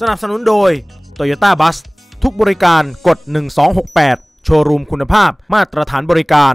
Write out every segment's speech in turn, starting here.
สนับสนุนโดย Toyota Bus ทุกบริการกด 1268 โชว์รูมคุณภาพมาตรฐานบริการ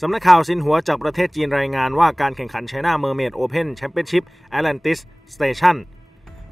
สำนักข่าวสินหัวจากประเทศจีนรายงานว่าการแข่งขัน China Mermaid Open Championship Atlantis Station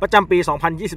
ประจำปี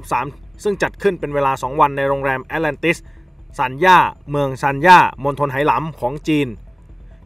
2023 ซึ่งจัดขึ้นเป็นเวลา 2 วันในโรงแรม Atlantis ซันย่า เมืองซันย่ามณฑลไหหลำของจีน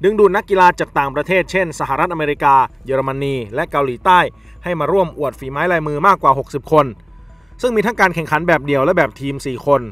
ดึงดูดนักกีฬาจากต่างประเทศ เช่น สหรัฐอเมริกา เยอรมนี และเกาหลีใต้ ให้มาร่วมอวดฝีไม้ลายมือมากกว่า 60 คน ซึ่งมีทั้งการแข่งขันแบบเดี่ยวและแบบทีม 4 คน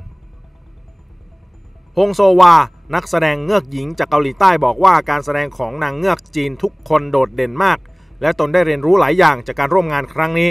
ฮงโซวา นักแสดงเงือกหญิงจากเกาหลีใต้บอกว่าการแสดงของนางเงือกจีนทุกคนโดดเด่นมาก และตนได้เรียนรู้หลายอย่างจากการร่วมงานครั้งนี้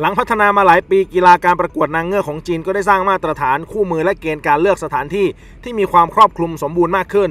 หลังพัฒนามาหลายปีกีฬาการประกวดนางเงือกของจีนก็ได้สร้างมาตรฐานคู่มือและเกณฑ์การเลือกสถานที่ที่มีความครอบคลุมสมบูรณ์มากขึ้น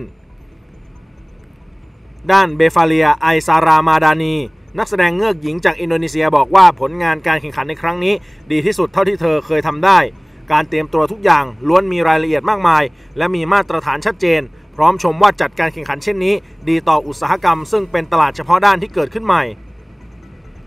ด้านเบฟาเลียไอซารามาดานี นักแสดงเงือกหญิงจากอินโดนีเซียบอกว่าผลงานการแข่งขันในครั้งนี้ ดีที่สุดเท่าที่เธอเคยทำได้ การเตรียมตัวทุกอย่างล้วนมีรายละเอียดมากมาย และมีมาตรฐานชัดเจน พร้อมชมว่าจัดการแข่งขันเช่นนี้ ดีต่ออุตสาหกรรม ซึ่งเป็นตลาดเฉพาะด้านที่เกิดขึ้นใหม่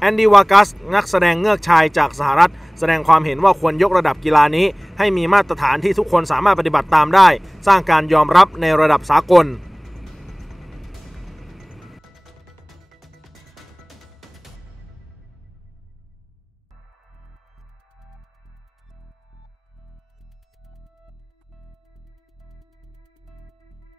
แอนดี้วากัสนักแสดงเงือกชายจากสหรัฐ แสดงความเห็นว่าควรยกระดับกีฬานี้ ให้มีมาตรฐานที่ทุกคนสามารถปฏิบัติตามได้ สร้างการยอมรับในระดับสากล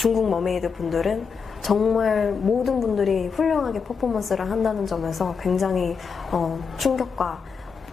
중국 머메이드 분들은 정말 모든 분들이 훌륭하게 퍼포먼스를 한다는 점에서 굉장히 어, 충격과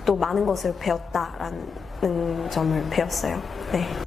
또 많은 것을 배웠다라는 점을 배웠어요. 네.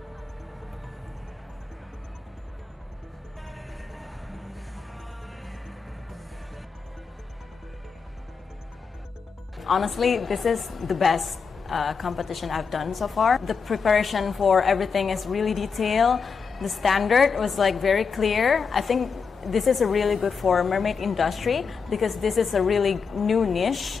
Honestly, this is the best uh, competition I've done so far. The preparation for everything is really detailed. The standard was like very clear. I think this is a really good for mermaid industry because this is a really new niche.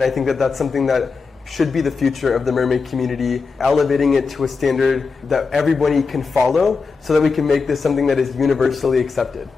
I think that that's something that should be the future of the mermaid community, elevating it to a standard that everybody can follow so that we can make this something that is universally accepted.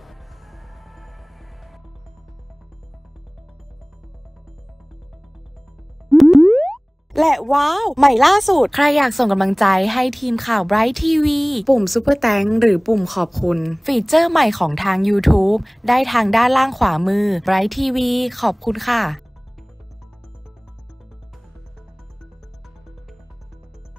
และว้าวใหม่ล่าสุด ใครอยากส่งกำลังใจให้ทีมข่าว Bright TV ปุ่ม Super t h a n k หรือปุ่มขอบคุณ ฟีเจอร์ใหม่ของทาง YouTube ได้ทางด้านล่างขวามือ Bright TV ขอบคุณค่ะ